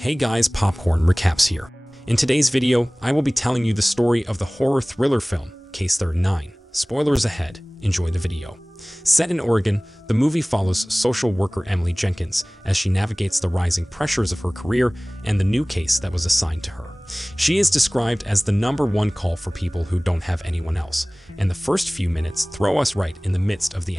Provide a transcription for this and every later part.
Hey guys, Popcorn Recaps here. In today's video, I will be telling you the story of the horror thriller film, Case 39. Spoilers ahead, enjoy the video. Set in Oregon, the movie follows social worker Emily Jenkins as she navigates the rising pressures of her career and the new case that was assigned to her. She is described as the number one call for people who don't have anyone else, and the first few minutes throw us right in the midst of the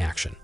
action.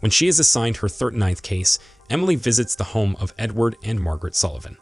When she is assigned her 39th case, Emily visits the home of Edward and Margaret Sullivan.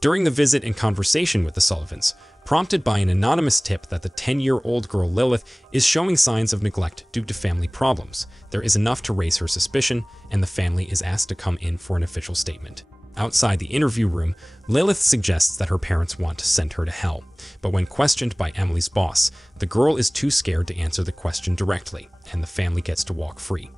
During the visit and conversation with the Sullivans, prompted by an anonymous tip that the 10-year-old girl Lilith is showing signs of neglect due to family problems, there is enough to raise her suspicion, and the family is asked to come in for an official statement. Outside the interview room, Lilith suggests that her parents want to send her to hell, but when questioned by Emily's boss, the girl is too scared to answer the question directly, and the family gets to walk free.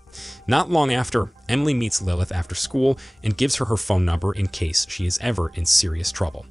Not long after, Emily meets Lilith after school and gives her her phone number in case she is ever in serious trouble.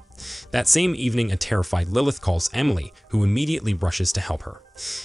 That same evening, a terrified Lilith calls Emily, who immediately rushes to help her.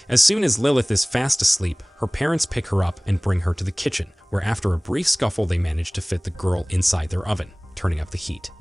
As soon as Lilith is fast asleep, her parents pick her up and bring her to the kitchen, where after a brief scuffle they manage to fit the girl inside their oven, turning up the heat.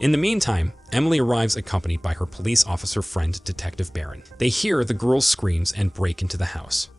In the meantime, Emily arrives accompanied by her police officer friend Detective Barron. They hear the girl's screams and break into the house.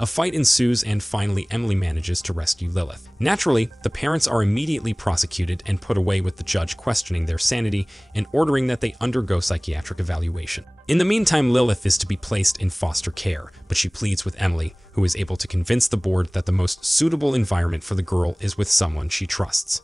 A fight ensues and finally Emily manages to rescue Lilith. Naturally, the parents are immediately prosecuted and put away with the judge questioning their sanity and ordering that they undergo psychiatric evaluation. In the meantime, Lilith is to be placed in foster care, but she pleads with Emily, who is able to convince the board that the most suitable environment for the girl is with someone she trusts.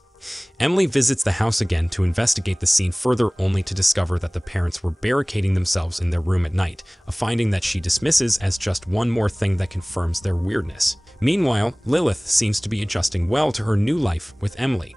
Emily visits the house again to investigate the scene further only to discover that the parents were barricading themselves in their room at night, a finding that she dismisses as just one more thing that confirms their weirdness. Meanwhile, Lilith seems to be adjusting well to her new life with Emily.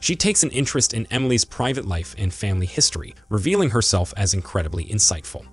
She takes an interest in Emily's private life and family history, revealing herself as incredibly insightful.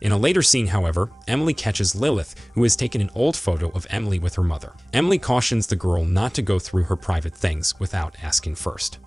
In a later scene, however, Emily catches Lilith, who has taken an old photo of Emily with her mother. Emily cautions the girl not to go through her private things without asking first.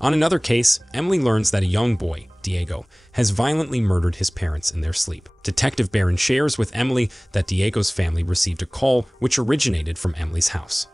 On another case, Emily learns that a young boy, Diego, has violently murdered his parents in their sleep. Detective Barron shares with Emily that Diego's family received a call which originated from Emily's house.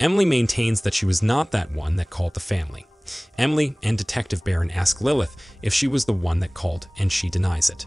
Emily maintains that she was not that one that called the family. Emily and Detective Barron ask Lilith if she was the one that called, and she denies it.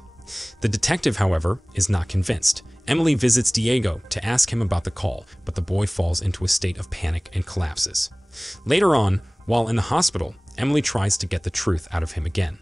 The detective, however, is not convinced. Emily visits Diego to ask him about the call, but the boy falls into a state of panic and collapses. Later on, while in the hospital, Emily tries to get the truth out of him again.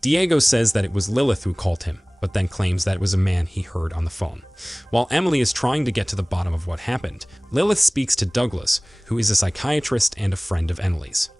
Diego says that it was Lilith who called him, but then claims that it was a man he heard on the phone. While Emily is trying to get to the bottom of what happened, Lilith speaks to Douglas, who is a psychiatrist and a friend of Emily's.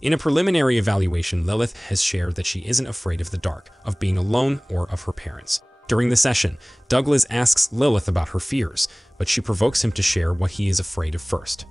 In a preliminary evaluation, Lilith has shared that she isn't afraid of the dark, of being alone, or of her parents. During the session, Douglas asks Lilith about her fears, but she provokes him to share what he is afraid of first.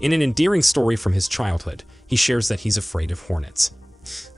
In an endearing story from his childhood, he shares that he's afraid of hornets.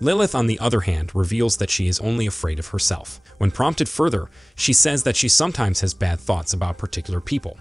Lilith, on the other hand, reveals that she is only afraid of herself. When prompted further, she says that she sometimes has bad thoughts about particular people.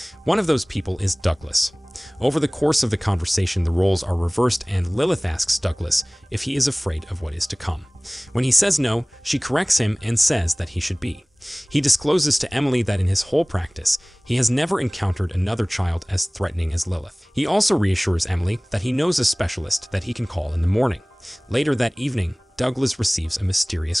One of those people is Douglas. Over the course of the conversation, the roles are reversed, and Lilith asks Douglas if he is afraid of what is to come. When he says no, she corrects him and says that he should be. He discloses to Emily that in his whole practice, he has never encountered another child as threatening as Lilith. He also reassures Emily that he knows a specialist that he can call in the morning. Later that evening, Douglas receives a mysterious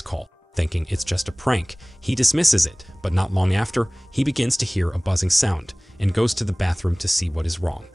call. Thinking it's just a prank, he dismisses it, but not long after, he begins to hear a buzzing sound and goes to the bathroom to see what is wrong.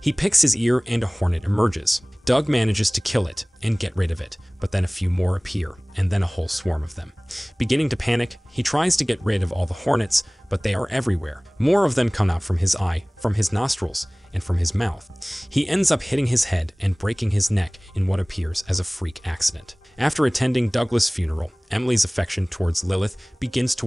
He picks his ear and a hornet emerges. Doug manages to kill it and get rid of it, but then a few more appear, and then a whole swarm of them. Beginning to panic, he tries to get rid of all the hornets, but they are everywhere. More of them come out from his eye, from his nostrils, and from his mouth. He ends up hitting his head and breaking his neck in what appears as a freak accident. After attending Douglas' funeral, Emily's affection towards Lilith begins to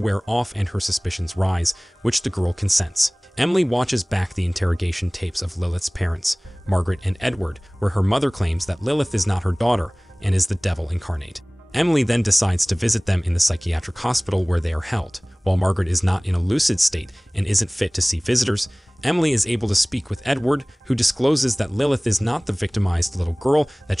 wear off and her suspicions rise, which the girl consents. Emily watches back the interrogation tapes of Lilith's parents, Margaret and Edward, where her mother claims that Lilith is not her daughter and is the devil incarnate. Emily then decides to visit them in the psychiatric hospital where they are held. While Margaret is not in a lucid state and isn't fit to see visitors, Emily is able to speak with Edward, who discloses that Lilith is not the victimized little girl that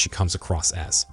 she comes across as.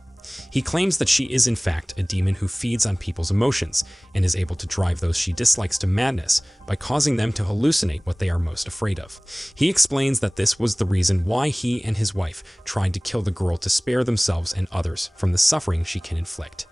He claims that she is in fact a demon who feeds on people's emotions and is able to drive those she dislikes to madness by causing them to hallucinate what they are most afraid of. He explains that this was the reason why he and his wife tried to kill the girl to spare themselves and others from the suffering she can inflict.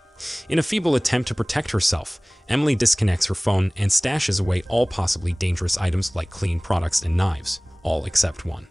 In a feeble attempt to protect herself, Emily disconnects her phone and stashes away all possibly dangerous items like clean products and knives, all except one.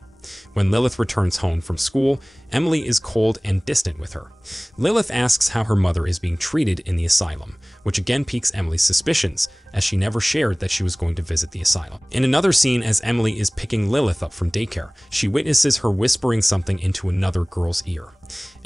When Lilith returns home from school, Emily is cold and distant with her. Lilith asks how her mother is being treated in the asylum, which again piques Emily's suspicions, as she never shared that she was going to visit the asylum. In another scene, as Emily is picking Lilith up from daycare, she witnesses her whispering something into another girl's ear.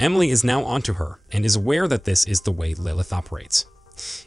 Emily is now onto her and is aware that this is the way Lilith operates.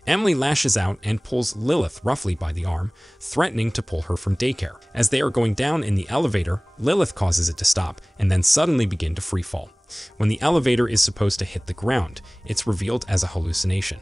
Emily lashes out and pulls Lilith roughly by the arm, threatening to pull her from daycare. As they are going down in the elevator, Lilith causes it to stop and then suddenly begin to freefall. When the elevator is supposed to hit the ground, it's revealed as a hallucination.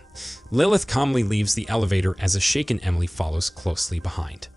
Lilith calmly leaves the elevator as a shaken Emily follows closely behind.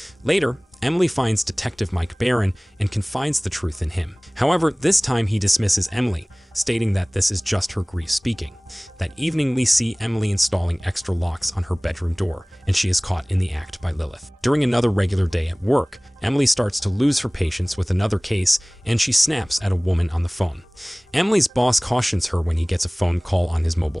Later, Emily finds Detective Mike Barron and confides the truth in him. However, this time he dismisses Emily, stating that this is just her grief speaking. That evening, we see Emily installing extra locks on her bedroom door, and she is caught in the act by Lilith. During another regular day at work, Emily starts to lose her patience with another case, and she snaps at a woman on the phone. Emily's boss cautions her when he gets a phone call on his mobile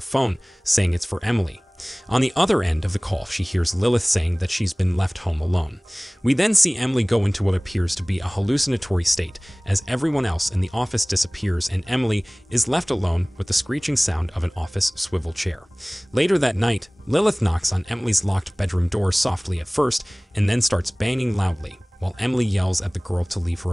phone, saying it's for Emily. On the other end of the call, she hears Lilith saying that she's been left home alone. We then see Emily go into what appears to be a hallucinatory state as everyone else in the office disappears and Emily is left alone with the screeching sound of an office swivel chair. Later that night, Lilith knocks on Emily's locked bedroom door softly at first and then starts banging loudly while Emily yells at the girl to leave her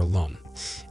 alone.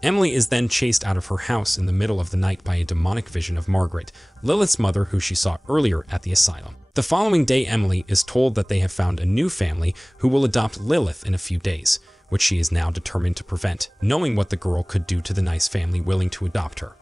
Emily is then chased out of her house in the middle of the night by a demonic vision of Margaret, Lilith's mother who she saw earlier at the asylum. The following day, Emily is told that they have found a new family who will adopt Lilith in a few days, which she is now determined to prevent, knowing what the girl could do to the nice family willing to adopt her.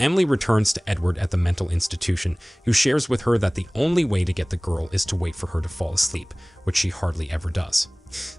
Emily returns to Edward at the mental institution, who shares with her that the only way to get the girl is to wait for her to fall asleep, which she hardly ever does.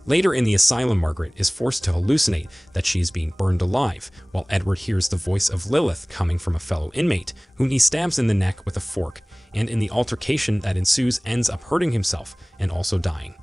Later in the asylum, Margaret is forced to hallucinate that she is being burned alive, while Edward hears the voice of Lilith coming from a fellow inmate, whom he stabs in the neck with a fork, and in the altercation that ensues ends up hurting himself and also dying.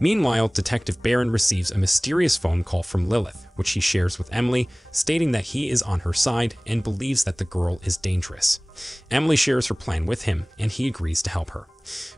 Meanwhile, Detective Barron receives a mysterious phone call from Lilith, which he shares with Emily, stating that he is on her side and believes that the girl is dangerous. Emily shares her plan with him, and he agrees to help her.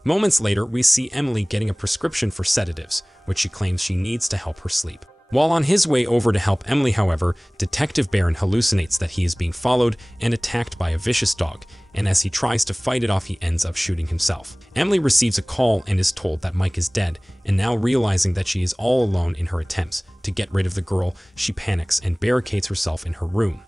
Moments later, we see Emily getting a prescription for sedatives, which she claims she needs to help her sleep. While on his way over to help Emily, however, Detective Barron hallucinates that he is being followed and attacked by a vicious dog, and as he tries to fight it off, he ends up shooting himself. Emily receives a call and is told that Mike is dead, and now realizing that she is all alone in her attempts to get rid of the girl, she panics and barricades herself in her room.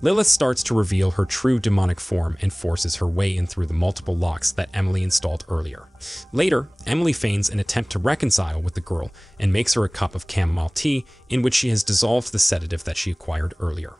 Lilith starts to reveal her true demonic form and forces her way in through the multiple locks that Emily installed earlier. Later, Emily feigns an attempt to reconcile with the girl and makes her a cup of chamomile tea in which she has dissolved the sedative that she acquired earlier.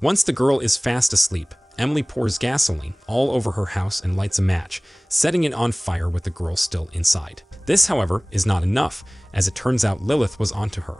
Once the girl is fast asleep, Emily pours gasoline all over her house and lights a match, setting it on fire with the girl still inside. This, however, is not enough, as it turns out Lilith was onto her.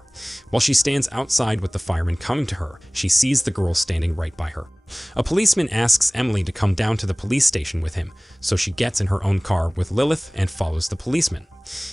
While she stands outside with the firemen coming to her, she sees the girl standing right by her. A policeman asks Emily to come down to the police station with him, so she gets in her own car with Lilith and follows the policeman.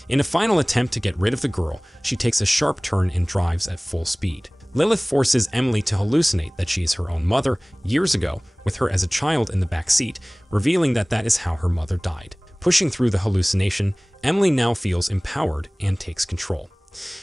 In a final attempt to get rid of the girl, she takes a sharp turn and drives at full speed. Lilith forces Emily to hallucinate that she is her own mother years ago, with her as a child in the back seat, revealing that that is how her mother died. Pushing through the hallucination, Emily now feels empowered and takes control.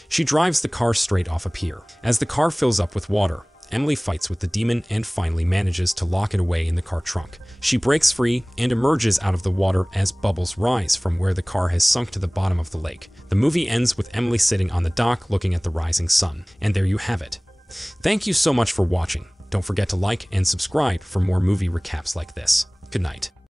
She drives the car straight off a pier. As the car fills up with water, Emily fights with the demon and finally manages to lock it away in the car trunk. She breaks free and emerges out of the water as bubbles rise from where the car has sunk to the bottom of the lake. The movie ends with Emily sitting on the dock looking at the rising sun. And there you have it. Thank you so much for watching. Don't forget to like and subscribe for more movie recaps like this. Good night.